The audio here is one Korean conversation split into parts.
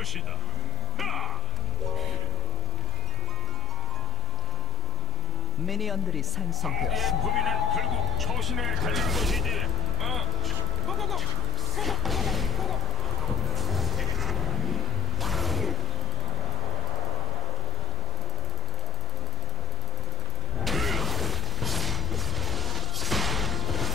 것이다. 미니언들이 산성되었습니다. 예, 부비는 결국 초신에 달린 것이지. 어? 고고고! 고고!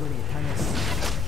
적응이 당했습니다.